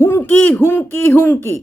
হুমকি হুমকি হুমকি।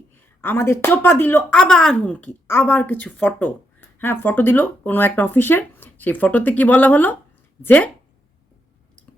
আমাদের চোপা দিল আবার হুমকি, আবার কিছু ফটো। হ্যাঁ ফটো দিল কোনো একটা অফিসের সেই ফটোতে কি বলা হলো? যে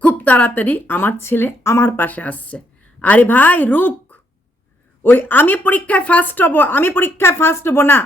খুব তাড়াতাড়ি আমার ছেলে আমার পাশে আসছে। আরে ভাই, রুক। ওই আমি পরীক্ষায় ফার্স্ট হব, আমি পরীক্ষায় ফার্স্ট হব না।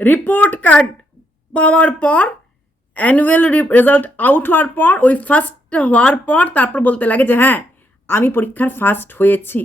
রিপোর্ট কার্ড পাওয়ার পর অ্যানুয়াল রেজাল্ট আউট হওয়ার পর, ওই ফার্স্ট হওয়ার পর তারপর বলতে লাগে যে হ্যাঁ আমি পরীক্ষার ফার্স্ট হয়েছি।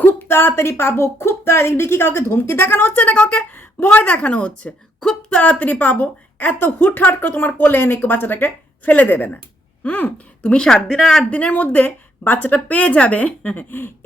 খুব তাড়াতাড়ি পাবো, খুব তাড়াতাড়ি, দেখি কাউকে ধমকি দেখানো হচ্ছে না কাউকে? ভয় দেখানো হচ্ছে। খুব তাড়াতাড়ি পাবো। এত হুটহাট করে তোমার কোলে এনে বাচ্চাটাকে ফেলে দেবে না। হুম? তুমি সাত দিন আর আট দিনের মধ্যে বাচ্চাটা পেয়ে যাবে।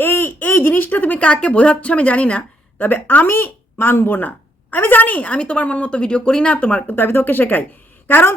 এই এই জিনিসটা তুমি কাকে বোঝাচ্ছ আমি জানি না। তবে আমি মানবো না। আমি জানি, আমি তোমার মন মতো ভিডিও করি না, তোমার আমি তোকে শেখাই। কারণ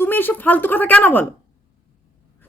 তুমি এসব ফালতু কথা কেন বলো?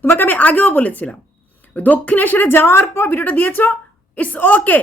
তোমাকে আমি আগেও বলেছিলাম। দক্ষিণেশ্বরে যাওয়ার পর ভিডিওটা দিয়েছ ইটস ওকে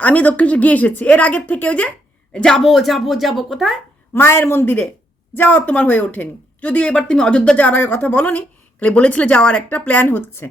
আমি দক্ষিণেশ্বর গিয়ে এসেছি। এর আগের থেকে ওই যে যাব যাব যাব কোথায়? মায়ের মন্দিরে। যাওয়া তোমার হয়ে ওঠেনি। যদিও এবার তুমি অযোধ্যা যাওয়ার আগে কথা বলনি, খালি বলেছিলে যাওয়ার একটা প্ল্যান হচ্ছে।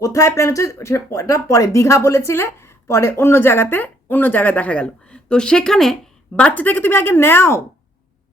কোথায় প্ল্যান হচ্ছে সেটা পরে দীঘা বলেছিলে, পরে অন্য জায়গাতে, অন্য জায়গায় দেখা গেল। তো সেখানে বাচ্চাটাকে তুমি আগে নাও,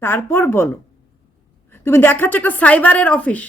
তারপর বলো। তুমি দেখাচ্ছ একটা সাইবারের অফিস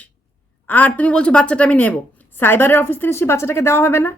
আর তুমি বলছো বাচ্চাটা আমি নেব। সাইবারের অফিস থেকে সেই বাচ্চাটাকে দেওয়া হবে না?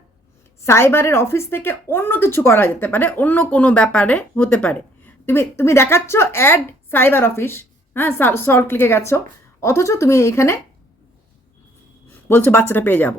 সাইবারের অফিস থেকে অন্য কিছু করা যেতে পারে, অন্য কোনো ব্যাপারে হতে পারে। তুমি তুমি দেখাচ্ছ অ্যাড সাইবার অফিস হ্যাঁ সল্ট ক্লিকে গেছো, অথচ তুমি এখানে বলছো বাচ্চাটা পেয়ে যাব।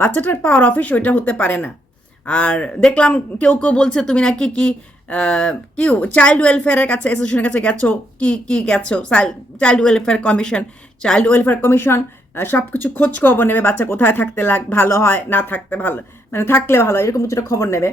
বাচ্চাটার পাওয়ার অফিস ওইটা হতে পারে না। আর দেখলাম কেউ কেউ বলছে তুমি নাকি কি কি চাইল্ড ওয়েলফেয়ারের কাছে অ্যাসোসিয়েশনের কাছে গেছো, কি কি গেছো? Child welfare commission child welfare commission সব কিছু খোঁজ খবর নেবে, বাচ্চা কোথায় থাকতে লাগ, ভালো হয়, না থাকতে ভালো মানে থাকলে ভালো হয়, এরকম কিছুটা খবর নেবে।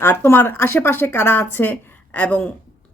আর তোমার আশেপাশে কারা আছে? এবং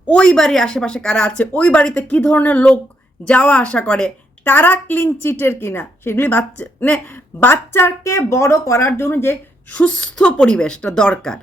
ওই বাড়ির আশেপাশে কারা আছে? ওই বাড়িতে কী ধরনের লোক যাওয়া আসা করে? তারা ক্লিন চিটের কিনা? সেগুলি বাচ্চা মানে বাচ্চাকে বড় করার জন্য যে সুস্থ পরিবেশটা দরকার,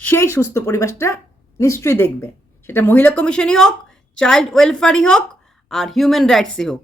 সেই সুস্থ পরিবেশটা নিশ্চয়ই দেখবে। সেটা মহিলা কমিশনই হোক চাইল্ড ওয়েলফেয়ারই হোক, আর হিউম্যান রাইটসই হোক।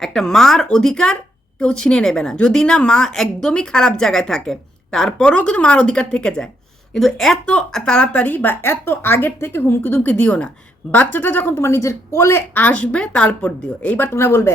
একটা মার অধিকার কেউ ছিনে নেবে না। যদি না মা একদমই খারাপ জায়গায় থাকে, তারপরেও কিন্তু মার অধিকার থেকে যায়। কিন্তু এত তাড়াতাড়ি বা এত আগের থেকে হুমকি দুমকি দিও না। বাচ্চাটা যখন তোমার নিজের কোলে আসবে, তারপর দিও। এইবার তোমরা বলবে,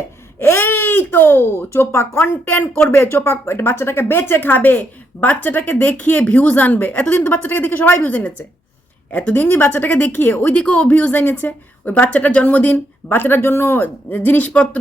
এই তো, চোপা কন্টেন্ট করবে, চোপা বাচ্চাটাকে বেচে খাবে, বাচ্চাটাকে দেখিয়ে ভিউজ আনবে। এতদিন তো বাচ্চাটাকে দেখে সবাই ভিউজ এনেছে। এতদিন যে বাচ্চাটাকে দেখিয়ে ওই দিকেও ভিউজ এনেছে। ওই বাচ্চাটার জন্মদিন, বাচ্চাটার জন্য জিনিসপত্র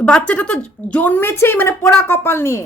তো বাচ্চাটা তো জন্মেছেই মানে পোড়া কপাল নিয়ে।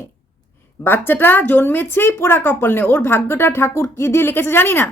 বাচ্চাটা জন্মেছেই পোড়া কপাল নিয়ে। ওর ভাগ্যটা ঠাকুর কী দিয়ে লিখেছে জানি না।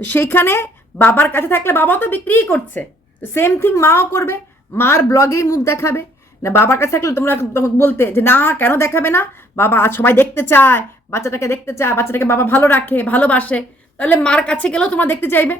তো সেইখানে বাবার কাছে থাকলে বাবাও তো বিক্রিই করছে। তো সেম থিং মাও করবে, মার ব্লগেই মুখ দেখাবে। না বাবার কাছে থাকলে তোমরা বলতে যে, না, কেন দেখাবে না? বাবা সবাই দেখতে চায়, বাচ্চাটাকে দেখতে চায়, বাচ্চাটাকে বাবা ভালো রাখে, ভালোবাসে। তাহলে মার কাছে গেলেও তোমরা দেখতে চাইবে।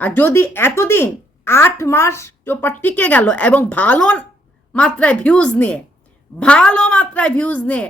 আর যদি এতদিন আট মাস চোপা টিকে গেল এবং ভালো মাত্রায় ভিউজ নিয়ে, ভালো মাত্রায় ভিউজ নিয়ে,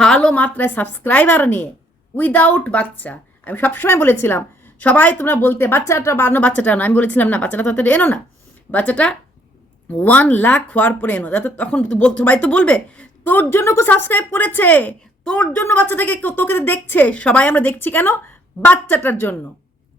ভালো মাত্রায় সাবস্ক্রাইবার নিয়ে উইদাউট বাচ্চা। আমি সবসময় বলেছিলাম, সবাই তোমরা বলতে বাচ্চাটা বানো, বাচ্চাটা না। আমি বলেছিলাম না, বাচ্চাটা তাড়াতাড়ি এনো না। বাচ্চাটা ওয়ান লাখ হওয়ার পরে এনো। যাতে তখন বল সবাই তো বলবে, তোর জন্য কেউ সাবস্ক্রাইব করেছে, তোর জন্য বাচ্চাটাকে তোকে দেখছে। সবাই আমরা দেখছি কেন? বাচ্চাটার জন্য।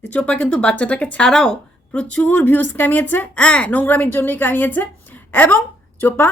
চোপা কিন্তু বাচ্চাটাকে ছাড়াও প্রচুর ভিউজ কামিয়েছে হ্যাঁ নোংরামির জন্যই কামিয়েছে। এবং চোপা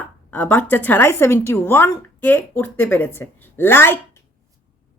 বাচ্চা ছাড়াই সেভেন্টি ওয়ান কে করতে পেরেছে। লাইক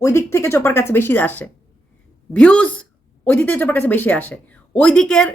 ওই দিক থেকে চোপার কাছে বেশি আসে। ভিউজ ওই দিক থেকে চোপার কাছে বেশি আসে। ওই দিকের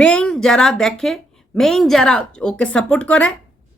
মেইন যারা দেখে মেইন যারা ওকে সাপোর্ট করে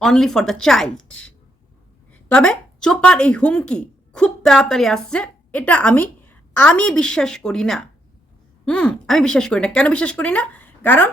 অনলি ফর দ্য চাইল্ড তবে চোপার এই হুমকি খুব তাড়াতাড়ি আসছে, এটা আমি আমি বিশ্বাস করি না। হুম, আমি বিশ্বাস করি না। কেন বিশ্বাস করি না? কারণ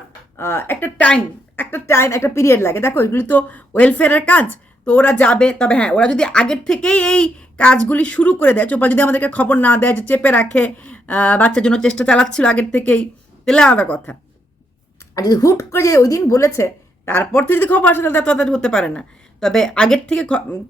একটা টাইম একটা টাইম একটা পিরিয়ড লাগে। দেখো, এগুলি তো ওয়েলফেয়ারের কাজ, তো ওরা যাবে, তবে হ্যাঁ ওরা যদি আগের থেকেই এই কাজগুলি শুরু করে দেয়, চোপা যদি আমাদেরকে খবর না দেয় যে চেপে রাখে বাচ্চার জন্য চেষ্টা চালাচ্ছিল আগের থেকেই, তাহলে আলাদা কথা। আর যদি হুট করে যে ওই দিন বলেছে, তারপর থেকে যদি খবর আসে, তাহলে তাদের হতে পারে না। তবে আগের থেকে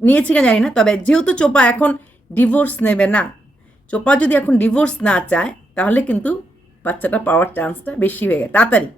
নিয়েছি কিনা জানি না, তবে যেহেতু চোপা এখন ডিভোর্স নেবে না, চোপা যদি এখন ডিভোর্স না চায়, তাহলে কিন্তু বাচ্চাটা পাওয়ার চান্সটা বেশি হয়ে গেছে, তাড়াতাড়ি।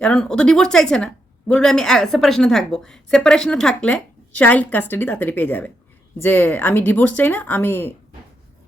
কারণ ও তো ডিভোর্স চাইছে না। বলবে আমি সেপারেশনে থাকব। সেপারেশনে থাকলে চাইল্ড কাস্টাডি তাড়াতাড়ি পেয়ে যাবে। যে আমি ডিভোর্স চাই না, আমি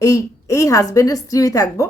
এই এই হাজব্যান্ডের স্ত্রী থাকব,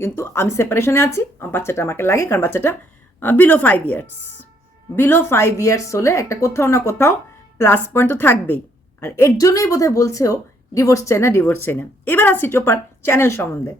কিন্তু আমি সেপারেশনে আছি বাচ্চাটা আমাকে লাগে, কারণ বাচ্চাটা below five years below five years হলে একটা কোথাও না কোথাও প্লাস পয়েন্ট তো থাকবেই। আর এর জন্যই বোধহয় বলছে ও ডিভোর্স চাই না ডিভোর্স চাই না। এবার আসি চোপার চ্যানেল সম্বন্ধে।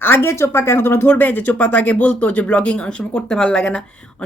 আগে চোপাকে এখন তোমরা ধরবে যে চোপা তো আগে বলতো যে ব্লগিং অনেক সময় করতে ভালো লাগে না।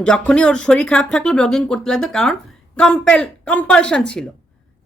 যখনই ওর শরীর খারাপ থাকল ব্লগিং করতে লাগতো কারণ কম্পেল কম্পালশন ছিল।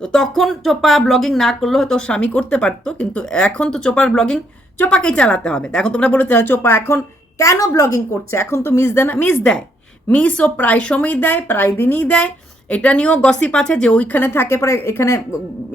তো তখন চোপা ব্লগিং না করলেও হয়তো স্বামী করতে পারতো, কিন্তু এখন তো চোপার ব্লগিং চোপাকেই চালাতে হবে। এখন তোমরা বলেছ চোপা এখন কেন ব্লগিং করছে? এখন তো মিস দেয় না মিস দেয়। মিস ও প্রায় সময়ই দেয়, প্রায় দিনই দেয়। এটা নিয়েও গসিপ আছে যে ওইখানে থাকে পরে এখানে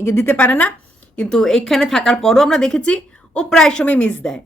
ইয়ে দিতে পারে না। কিন্তু এইখানে থাকার পরও আমরা দেখেছি ও প্রায় সময় মিস দেয়।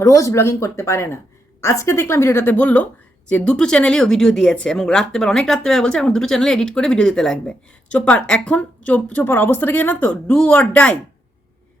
রোজ ব্লগিং করতে পারে না। আজকে দেখলাম ভিডিওটাতে বলল যে দুটো চ্যানেলেও ভিডিও দিয়েছে এবং রাত্রেবেলা, অনেক রাত্রেবেলা বলছে, এখন দুটো চ্যানেলে এডিট করে ভিডিও দিতে লাগবে। চোপার এখন চোপ- চোপার অবস্থাটা কি জানো তো? ডু অর ডাই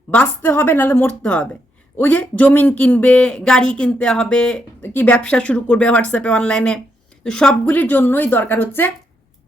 বাঁচতে হবে, নাহলে মরতে হবে। ওই যে জমিন কিনবে, গাড়ি কিনতে হবে, কি ব্যবসা শুরু করবে হোয়াটসঅ্যাপে অনলাইনে তো সবগুলির জন্যই দরকার হচ্ছে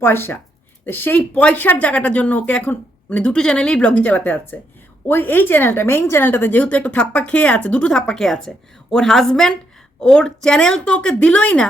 পয়সা। সেই পয়সার জায়গাটার জন্য ওকে এখন মানে দুটো চ্যানেলেই ব্লগিং চালাতে হচ্ছে। ওই, এই চ্যানেলটা মেইন চ্যানেলটাতে যেহেতু একটা থাপ্পা খেয়ে আছে, দুটো থাপ্পা খেয়ে আছে, ওর হাজব্যান্ড ওর চ্যানেল তো ওকে দিলই না,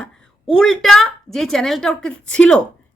উল্টা যে চ্যানেলটা ওকে ছিল,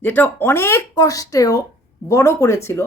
যেটা অনেক কষ্টেও বড় করেছিল,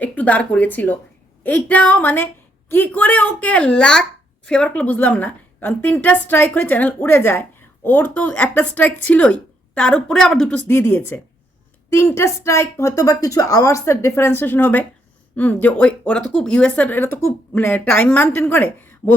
একটু দাঁড় করিয়েছিল, এইটাও মানে কি করে ওকে লাখ ফেভার করলে বুঝলাম না, কারণ তিনটা স্ট্রাইক হলে চ্যানেল উড়ে যায়, ওর তো একটা স্ট্রাইক ছিলই, তার উপরে আবার দুটো দিয়ে দিয়েছে। তিনটা স্ট্রাইক হয়তো বা কিছু আওয়ার্সের ডিফারেন্সিয়েশন হবে যে ওই, ওরা তো খুব ইউএসএর এরা তো খুব মানে টাইম মেনটেন করে।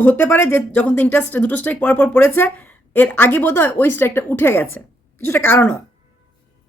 হতে পারে যে যখন তিনটা দুটো স্ট্রাইক পর পর পড়েছে, এর আগে বোধ হয় ওই স্ট্রাইকটা উঠে গেছে। কিছুটা কারণ হয়।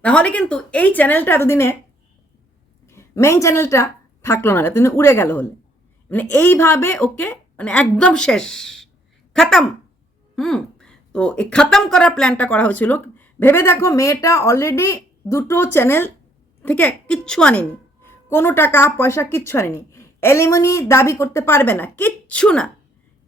নাহলে কিন্তু এই চ্যানেলটা এতদিনে মেইন চ্যানেলটা থাকল না তিনি উড়ে গেল হলে। মানে এইভাবে ওকে মানে একদম শেষ। খতম। হুম, তো এই খতম করার প্ল্যানটা করা হয়েছিল। ভেবে দেখো, মেয়েটা অলরেডি দুটো চ্যানেল থেকে কিচ্ছু আনেনি। কোনো টাকা, পয়সা কিচ্ছু আনেনি। এলিমনি দাবি করতে পারবে না, কিচ্ছু না।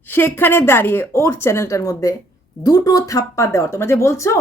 সেখানে দাঁড়িয়ে ওর চ্যানেলটার মধ্যে দুটো থাপ্পা দেওয়া তোমরা যে বলছো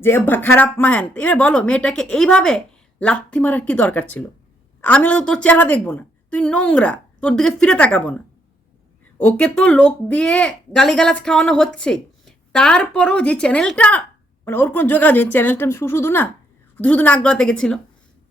যে খারাপ মায়ান। এবার বলো, মেয়েটাকে এইভাবে লাথি মারার কি দরকার ছিল? আমি তোর চেহারা দেখব না। তুই নোংরা, তোর দিকে ফিরে তাকাবো না। ওকে তো লোক দিয়ে গালিগালাজ খাওয়ানো হচ্ছে তারপরও যে চ্যানেলটা মানে ওর কোনো যোগাযোগ, চ্যানেলটা শুধু না, শুধু শুধু নাক গেছিল।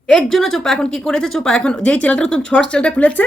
এর জন্য চোপা এখন কি করেছে? চোপা এখন যেই চ্যানেলটা নতুন শর্টস চ্যানেলটা খুলেছে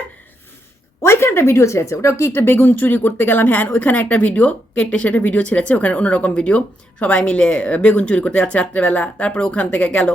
ওইখানে একটা ভিডিও ছেড়েছে। ওটা কি একটা বেগুন চুরি করতে গেলাম? হ্যাঁ ওইখানে একটা ভিডিও কেটে সেটা ভিডিও ছেড়েছে। ওখানে অন্যরকম ভিডিও সবাই মিলে বেগুন চুরি করতে যাচ্ছে রাত্রেবেলা। তারপরে ওখান থেকে গেল।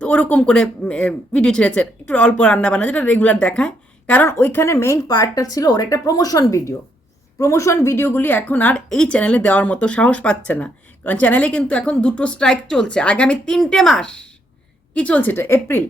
তো ওরকম করে ভিডিও ছেড়েছে। একটু অল্প রান্না বান্না, যেটা রেগুলার দেখায়। কারণ ওইখানে মেইন পার্টটা ছিল ওর একটা প্রমোশন ভিডিও প্রমোশন ভিডিওগুলি এখন আর এই চ্যানেলে দেওয়ার মতো সাহস পাচ্ছে না। কারণ চ্যানেলে কিন্তু এখন দুটো স্ট্রাইক চলছে। আগামী তিনটে মাস। কি চলছে এটা? এপ্রিল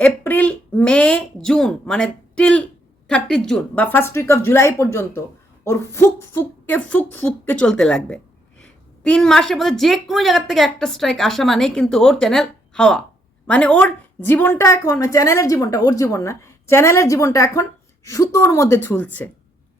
এপ্রিল মে জুন মানে টিল থার্টি জুন বা ফার্স্ট উইক অফ জুলাই পর্যন্ত ওর ফুক ফুককে ফুক ফুককে চলতে লাগবে। তিন মাসের মধ্যে যে কোনো জায়গার থেকে একটা স্ট্রাইক আসা মানেই কিন্তু ওর চ্যানেল হাওয়া। মানে ওর জীবনটা এখন চ্যানেলের জীবনটা, ওর জীবন না চ্যানেলের জীবনটা এখন সুতোর মধ্যে ঝুলছে।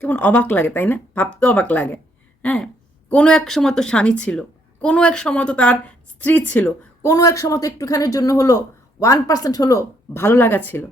কেমন অবাক লাগে, তাই না? ভাবতে অবাক লাগে। হ্যাঁ কোনো এক সময় তো স্বামী ছিল, কোনো এক সময় তো তার স্ত্রী ছিল কোনো এক সময় তো একটুখানির জন্য হলো ওয়ান পার্সেন্ট হলো ভালো লাগা ছিল।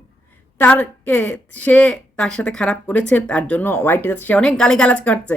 তারকে সে তার সাথে খারাপ করেছে, তার জন্য ওয়াইটি সে অনেক গালিগালাজ কাটছে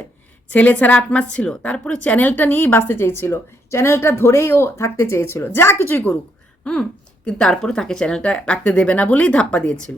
ছেলে ছাড়া আট মাস ছিল, তারপরে চ্যানেলটা নিয়েই বাঁচতে চেয়েছিল। চ্যানেলটা ধরেই ও থাকতে চেয়েছিল, যা কিছুই করুক, হুম? কিন্তু তারপরে তাকে চ্যানেলটা রাখতে দেবে না বলেই ধাপ্পা দিয়েছিল।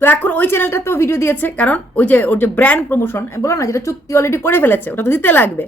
তো এখন ওই চ্যানেলটা তো ভিডিও দিয়েছে, কারণ ওই যে, ওর যে ব্র্যান্ড প্রমোশন বলো না, যেটা চুক্তি অলরেডি করে ফেলেছে, ওটা তো দিতে লাগবে।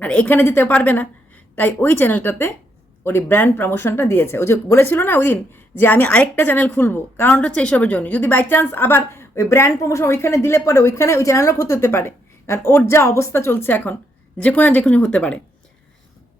আর এখানে দিতে পারবে না। তাই ওই চ্যানেলটাতে ওর ব্র্যান্ড প্রমোশনটা দিয়েছে। ও যে বলেছিল না ওই দিন যে আমি আরেকটা চ্যানেল খুলবো কারণটা হচ্ছে এইসবের জন্য। যদি বাই চান্স আবার ওই ব্র্যান্ড প্রমোশন ওইখানে দিলে পরে ওইখানে ওই চ্যানেলও ক্ষতি হতে পারে। কারণ ওর যা অবস্থা চলছে এখন, যে কোনো যে কোনো হতে পারে।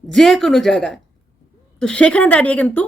যে কোনো জায়গায়। তো সেখানে দাঁড়িয়ে কিন্তু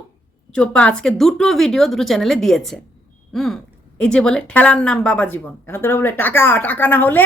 চোপা আজকে দুটো ভিডিও দুটো চ্যানেলে দিয়েছে। হুম, এই যে বলে ঠেলার নাম বাবা জীবন। এখন তোরা বলে টাকা টাকা না হলে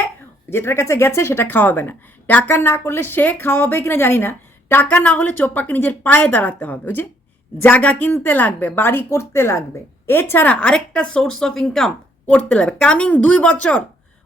যেটার কাছে গেছে সেটা খাওয়াবে না। টাকা না করলে সে খাওয়াবে কিনা জানি না টাকা না হলে চোপ্পাকে নিজের পায়ে দাঁড়াতে হবে, ওই যে জায়গা কিনতে লাগবে, বাড়ি করতে লাগবে। এছাড়া আরেকটা সোর্স অফ ইনকাম করতে লাগবে। কামিং দুই বছর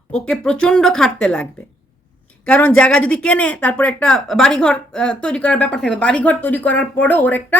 ওকে প্রচণ্ড খাটতে লাগবে। কারণ জায়গা যদি কেনে, তারপর একটা বাড়িঘর তৈরি করার ব্যাপার থাকবে। বাড়িঘর তৈরি করার পরেও ওর একটা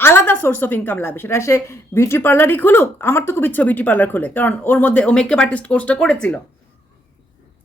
আলাদা সোর্স অফ ইনকাম লাগবে। সেটা সে বিউটি পার্লারই খুলুক, আমার তো খুব ইচ্ছে বিউটি পার্লার খুলে, কারণ ওর মধ্যে ও মেকআপ আর্টিস্ট কোর্সটা করেছিল।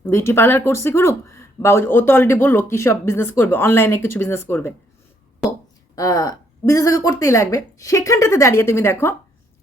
বিউটি পার্লার কোর্সই করুক বা ও- তো অলরেডি বলল কী সব বিজনেস করবে অনলাইনে কিছু বিজনেস করবে। তো বিজনেস ওকে করতেই লাগবে। সেখানটাতে দাঁড়িয়ে তুমি দেখো,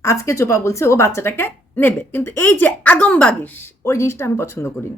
আজকে চোপা বলছে ও বাচ্চাটাকে নেবে। কিন্তু এই যে আগম বাগিস, ওই জিনিসটা আমি পছন্দ করি না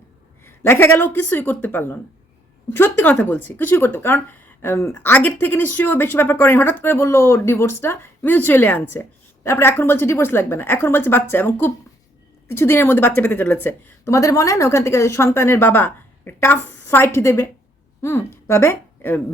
দেখা গেল কিছুই করতে পারল না। সত্যি কথা বলছি, কিছুই করতে কারণ আগের থেকে নিশ্চয়ই ও বেশি ব্যাপার করেনি হঠাৎ করে বলল ও ডিভোর্সটা মিউচুয়ালি আনছে। তারপরে এখন বলছে ডিভোর্স লাগবে না। এখন বলছে বাচ্চা এবং খুব কিছুদিনের মধ্যে বাচ্চা পেতে চলেছে। তোমাদের মনে হয় না ওখান থেকে সন্তানের বাবা টাফ ফাইট দেবে। হুম, তবে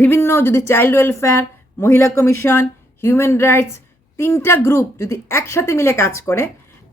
বিভিন্ন যদি চাইল্ড ওয়েলফেয়ার মহিলা কমিশন হিউম্যান রাইটস তিনটা গ্রুপ যদি একসাথে মিলে কাজ করে,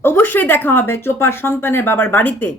অবশ্যই দেখা হবে চোপার সন্তানের বাবার বাড়িতে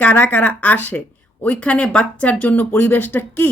কারা কারা আসে। ওইখানে বাচ্চার জন্য পরিবেশটা কি?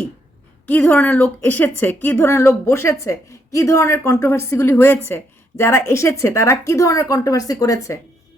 কি ধরনের লোক এসেছে? কি ধরনের লোক বসেছে? কি ধরনের কন্ট্রোভার্সিগুলি হয়েছে? যারা এসেছে, তারা কি ধরনের কন্ট্রোভার্সি করেছে?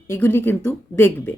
এগুলি কিন্তু দেখবে।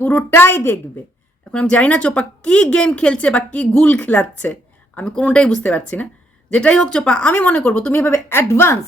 পুরোটাই দেখবে। এখন আমি জানি না চোপা কি গেম খেলছে বা কি গুল খেলাচ্ছে। আমি কোনোটাই বুঝতে পারছি না। যেটাই হোক চোপা, আমি মনে করব তুমি এভাবে অ্যাডভান্স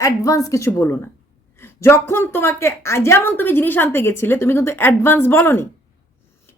অ্যাডভান্স কিছু বলো না। যখন তোমাকে, যেমন তুমি জিনিস আনতে গেছিলে, তুমি কিন্তু অ্যাডভান্স বলনি।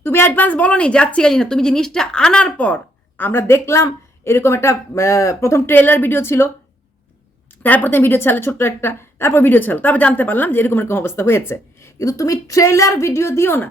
তুমি অ্যাডভান্স বলনি, যাচ্ছি গেলি না। তুমি জিনিসটা আনার পর আমরা দেখলাম এরকম একটা প্রথম ট্রেলার ভিডিও ছিল। তারপর তুমি ভিডিও ছাড়লে ছোট্ট একটা, তারপর ভিডিও ছাড়লো। তারপর জানতে পারলাম যে এরকম এরকম অবস্থা হয়েছে। কিন্তু তুমি ট্রেলার ভিডিও দিও না।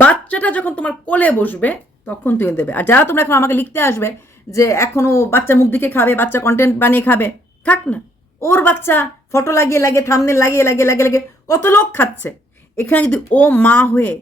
বাচ্চাটা যখন তোমার কোলে বসবে, তখন তুমি দেবে। আর যারা তোমরা এখন আমাকে লিখতে আসবে যে এখনও বাচ্চা মুখ দিকে খাবে, বাচ্চা কন্টেন্ট বানিয়ে খাবে, থাক না। ওর বাচ্চা ফটো লাগিয়ে লাগিয়ে থামনে লাগিয়ে লাগিয়ে লাগিয়ে লাগিয়ে কত লোক খাচ্ছে। এখানে যদি ও মা হয়ে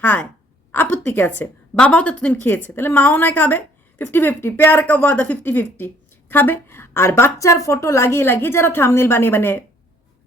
খায়, আপত্তি কে আছে? বাবাও তো এতদিন খেয়েছে, তাহলে মাও নয় খাবে। ফিফটি ফিফটি পেয়ার কা ওয়াদা ফিফটি ফিফটি খাবে। আর বাচ্চার ফটো লাগিয়ে লাগিয়ে যারা থামনেল বানিয়ে বানিয়ে,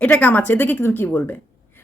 এটা কামাচ্ছে, এদেরকে তুমি কী বলবে?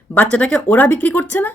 বাচ্চাটাকে ওরা বিক্রি করছে না?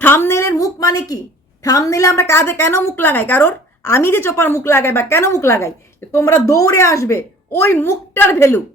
থামনেলের মুখ মানে কি? থামনেলে আমরা কাঁধে কেন মুখ লাগাই? কারোর আমি যে চোপার মুখ লাগাই বা কেন মুখ লাগাই? তোমরা দৌড়ে আসবে, ওই মুখটার ভ্যালু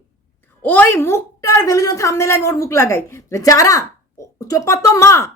ওই মুখটার ভ্যালু যেন থামনেলে আমি ওর মুখ লাগাই। যারা, চোপা তো মা,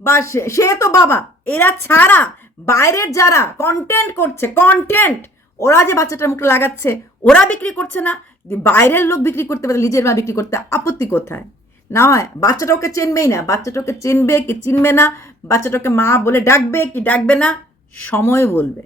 বা সে- তো বাবা, এরা ছাড়া বাইরের যারা কন্টেন্ট করছে কন্টেন্ট ওরা যে বাচ্চাটার মুখটা লাগাচ্ছে, ওরা বিক্রি করছে না। বাইরের লোক বিক্রি করতে পারে, নিজের মা বিক্রি করতে, আপত্তি কোথায়? না হয় বাচ্চাটা ওকে চিনবেই না বাচ্চাটা ওকে চিনবে কি চিনবে না, বাচ্চাটাকে মা বলে ডাকবে কি ডাকবে না, সময় বলবে।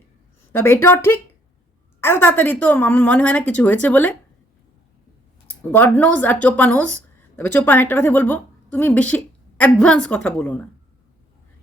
তবে এটাও ঠিক এত তাড়াতাড়ি তো আমার মনে হয় না কিছু হয়েছে বলে। গড নোজ আর চোপা নোজ তবে চোপা একটা কথা বলব, তুমি বেশি অ্যাডভান্স কথা বলো না।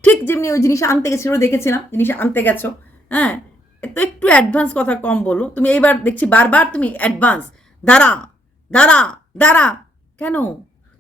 ঠিক যেমনি ওই জিনিস আনতে গেছিল, দেখেছিলাম জিনিস আনতে গেছো হ্যাঁ তো একটু অ্যাডভান্স কথা কম বলো। তুমি এইবার দেখছি বারবার তুমি অ্যাডভান্স দাঁড়া দাঁড়া দাঁড়া, কেন?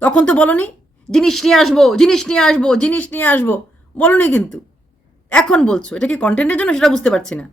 তখন তো বলনি, জিনিস নিয়ে আসব, জিনিস নিয়ে আসব, জিনিস নিয়ে আসব। বলনি কিন্তু। এখন বলছো, এটা কি কন্টেন্টের জন্য সেটা বুঝতে পারছি না।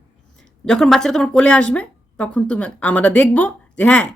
যখন বাচ্চারা তোমার কোলে আসবে, তখন তুমি আমরা দেখব যে হ্যাঁ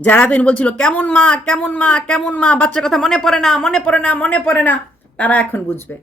যারা তুমি বলছিল, কেমন মা কেমন মা কেমন মা? বাচ্চার কথা মনে পড়ে না, মনে পড়ে না, মনে পড়ে না। তারা এখন বুঝবে।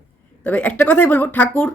তবে একটা কথাই বলব, ঠাকুর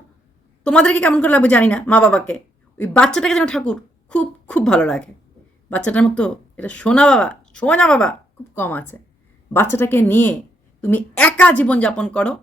তোমাদেরকে কেমন করে লাগবে জানি না, মা বাবাকে। ওই বাচ্চাটাকে যেন ঠাকুর খুব খুব ভালো লাগে। বাচ্চাটার মতো, এটা সোনা বাবা সোনা বাবা খুব কম আছে। বাচ্চাটাকে নিয়ে তুমি একা জীবনযাপন করো,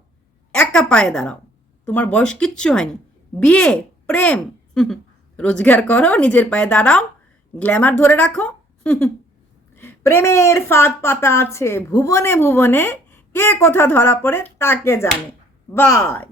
একা পায়ে দাঁড়াও। তোমার বয়স কিচ্ছু হয়নি। বিয়ে, প্রেম, রোজগার করো, নিজের পায়ে দাঁড়াও, গ্ল্যামার ধরে রাখো। প্রেমের ফাঁদ পাতা আছে, ভুবনে ভুবনে, কে কোথা ধরা পড়ে তাকে জানে। বাই।